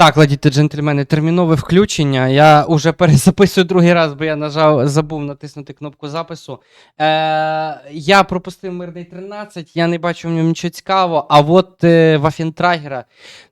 Так, леді та джентльмени, термінове включення. Я уже перезаписую другий раз, бо я нажав, забув натиснути кнопку запису. Е, я пропустив Мирний 13, я не бачу в ньому нічого цікавого. А от е, Вафінтрагера,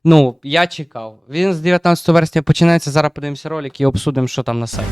ну, я чекав. Він з 19 вересня починається. Зараз подивимося ролик і обсудимо, що там на сайті.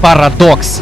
Парадокс.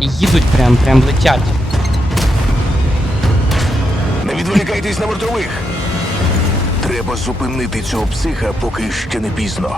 І їдуть прям, прям летять. Не відволікайтесь на вартових. Треба зупинити цього психа, поки ще не пізно.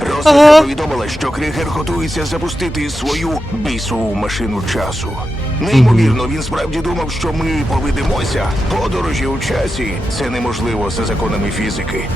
Розвідка повідомила, що Кригер готується запустити свою бісову машину часу. Неймовірно, він справді думав, що ми поведемося. Подорожі у часі це неможливо за законами фізики.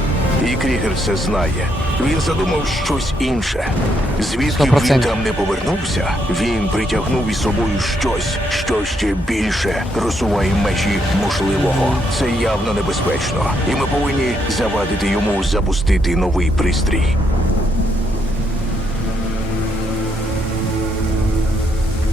І Крігер це знає. Він задумав щось інше. Звідки б він 100%. там не повернувся, він притягнув із собою щось, що ще більше розсуває межі можливого. Це явно небезпечно, і ми повинні завадити йому запустити новий пристрій.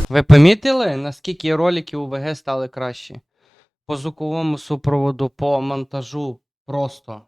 Ви помітили, наскільки ролики УВГ стали кращі? По звуковому супроводу, по монтажу просто.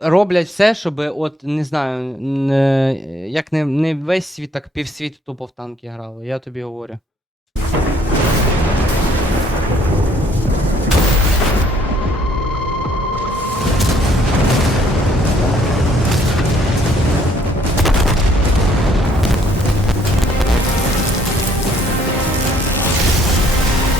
Роблять все, щоб, от, не знаю, не, як не, не весь світ, так півсвіту тупо в танки грало, я тобі говорю.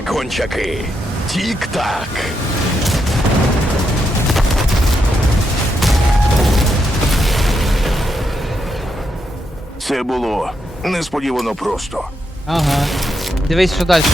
Тік-так, гончаки. Тік-так. Це було несподівано просто. Ага. Дивись, що далі.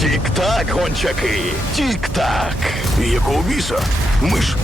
Тік-так, гончаки. Тік-так. Якого біса? Ми ж.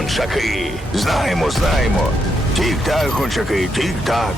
Гончаки. Знаємо, знаємо. Тік-так, гончаки, тік-так.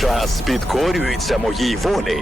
Час підкорюється моїй волі.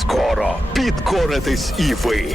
Скоро підкоритесь і ви.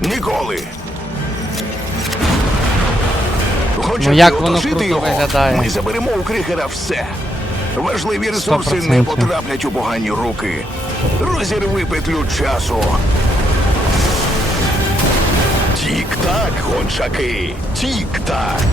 Ніколи. Гончаки, Ну, як воно круто його. виглядає. Ми заберемо у кригера все. Важливі ресурси не 100%. потраплять у погані руки. Розірви петлю часу. Тік-так, гончаки. Тік-так.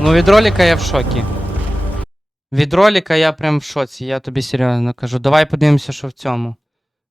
Ну, від ролика я в шокі. Від ролика я прям в шоці, я тобі серйозно кажу. Давай подивимося, що в цьому.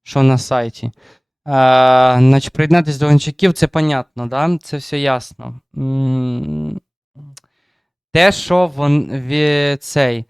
Що на сайті. А, значить, приєднатися до гончаків, це понятно, да? Це все ясно. Те, що вон, ві, цей.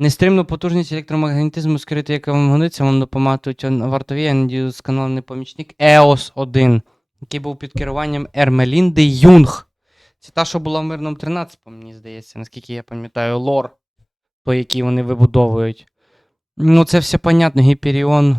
Нестримну потужність електромагнетизму скрити, яка вам гониться, вам допомагають вартові, я помічник EOS 1, який був під керуванням Ермелінди Юнг. Це та, що була в мирному 13, мені здається, наскільки я пам'ятаю, лор, той, який вони вибудовують. Ну, це все понятно. Гіперіон,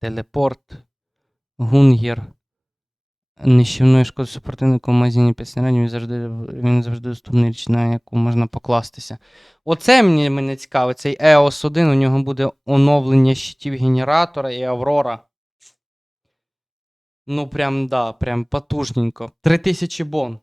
телепорт, гунгір, нищівної шкоди супротивнику в магазині підснарядів, він завжди, він завжди доступний річ, на яку можна покластися. Оце мені мене цікавить. Цей EOS 1, у нього буде оновлення щитів генератора і Аврора. Ну, прям, да, прям потужненько. 3000 бон.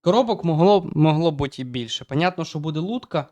Коробок могло, могло бути і більше. Понятно, що буде лутка,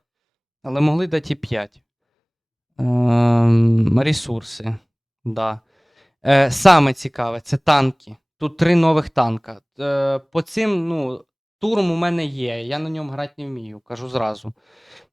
але могли дати і 5. Ем, ресурси. Да. Е, саме цікаве, це танки. Тут три нових танка. Е, по цим, ну, туром у мене є. Я на ньому грати не вмію, кажу зразу.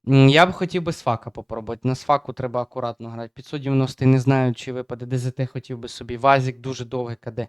Я б хотів би з фака попробувати. На сфаку треба акуратно грати. 590 не знаю, чи випаде ДЗТ хотів би собі. Вазик дуже довгий КД.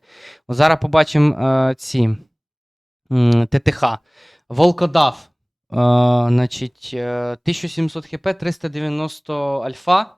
Зараз побачимо е, ці м, ТТХ. Волкодав. Е, значить, е, 1700 хп, 390 альфа.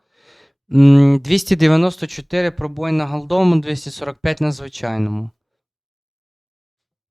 м, 294 пробой на голдовому, 245 на звичайному.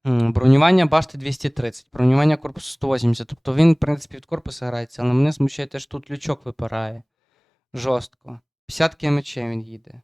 Бронювання башти 230, бронювання корпусу 180. Тобто він, в принципі, від корпусу грається, але мене смущає те, що тут лючок випирає. Жорстко. 50 мечей він їде.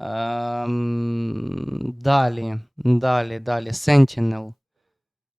Ем, Далі, далі, далі. Sentinel.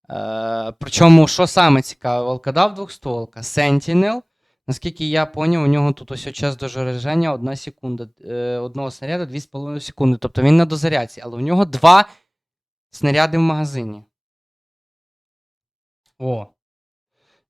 Е, причому, що саме цікаве, волкодав двохстволка. Sentinel, наскільки я поняв, у нього тут ось час до заряджання 1 секунда. Е, одного снаряду 2,5 секунди. Тобто він на дозарядці, але у нього два снаряди в магазині. О.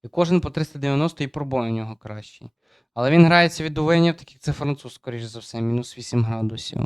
І кожен по 390 і пробой у нього кращий. Але він грається від воїнів, так це француз, скоріш за все, мінус 8 градусів.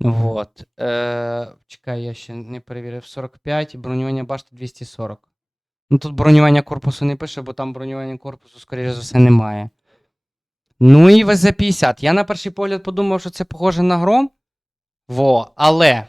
Вот. Е, чекай, я ще не перевірив. 45 і бронювання башти 240. Ну тут бронювання корпусу не пише, бо там бронювання корпусу, скоріш за все, немає. Ну і ВЗ-50. Я на перший погляд подумав, що це похоже на гром. Во, але.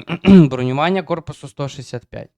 бронювання корпусу 165.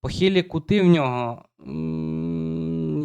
Похилі кути в нього.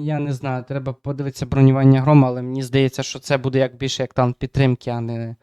Я не знаю, треба подивитися бронювання грома, але мені здається, що це буде як більше як танк підтримки, а не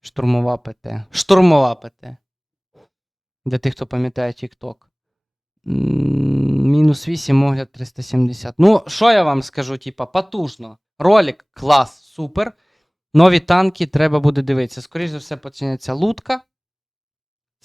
штурмова ПТ. Штурмова ПТ. Для тих, хто пам'ятає TikTok. Мінус 8, огляд 370. Ну, що я вам скажу, типа, потужно. Ролик, клас, супер. Нові танки треба буде дивитися. Скоріше за все, почнеться лутка.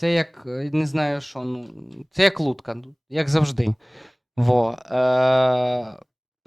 Це як, е, не знаю що, ну, це як лутка, ну, як завжди. Во. Е-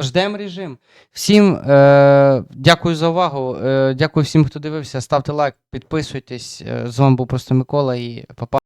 ждем режим. Всім е- дякую за увагу. Е- дякую всім, хто дивився. Ставте лайк, підписуйтесь. Е, З вами був просто Микола і папа.